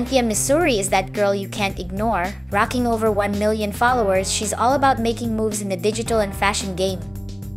Anthia Missouri is that girl you can't ignore. Rocking over 1 million followers, she's all about making moves in the digital and fashion game.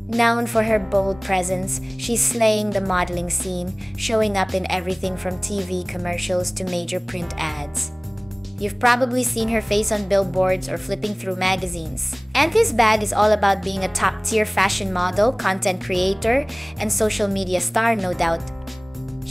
Known for her bold presence, she's slaying the modeling scene, showing up in everything from TV commercials to major print ads. You've probably seen her face on billboards or flipping through magazines. Anthia's bag is all about being a top tier fashion model, content creator, and social media star, no doubt.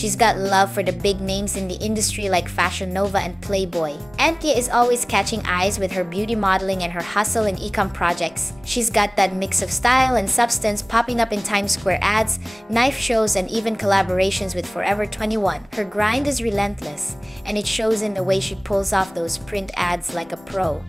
She's got love for the big names in the industry like Fashion Nova and Playboy. Anthia is always catching eyes with her beauty modeling and her hustle and ecom projects. She's got that mix of style and substance popping up in Times Square ads, knife shows, and even collaborations with Forever 21. Her grind is relentless, and it shows in the way she pulls off those print ads like a pro.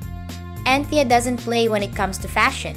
Anthia doesn't play when it comes to fashion.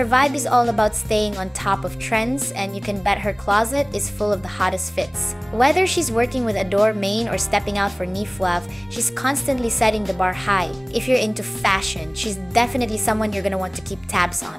Her vibe is all about staying on top of trends, and you can bet her closet is full of the hottest fits. Whether she's working with Adore Main or stepping out for Nifwav, she's constantly setting the bar high. If you're into fashion, she's definitely someone you're gonna want to keep tabs on.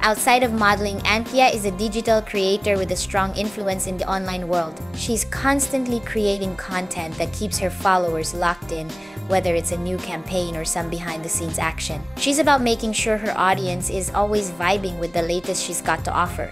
Outside of modeling, Anthia is a digital creator with a strong influence in the online world. She's constantly creating content that keeps her followers locked in, whether it's a new campaign or some behind the scenes action. She's about making sure her audience is always vibing with the latest she's got to offer.